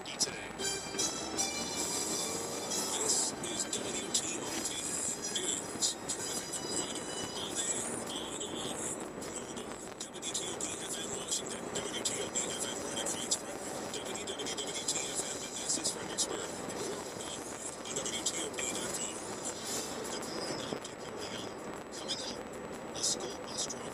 windy today.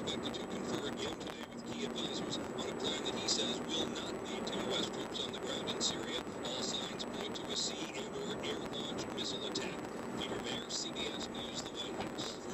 expected to confer again today with key advisors on a plan that he says will not lead to U.S. troops on the ground in Syria. All signs point to a sea and or air-launched missile attack. Peter Maer, CBS News, The White House.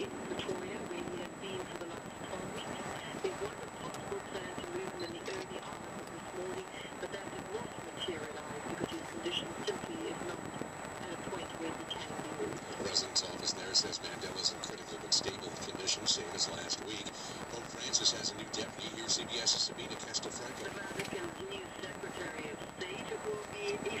says Mandela's in critical but stable condition, same as last week. Pope Francis has a new deputy here, CBS's Sabina Castelfranco. The Vatican's new Secretary of State will be a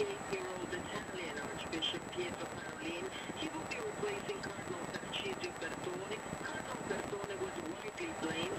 58-year-old Italian Archbishop Pietro Parolin. He will be replacing Cardinal Tarcisio Bertone. Cardinal Bertone was widely blamed